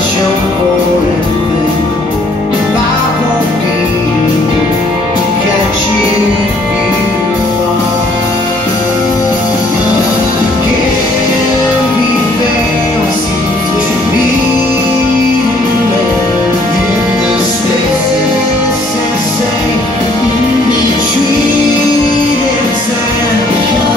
Show boję.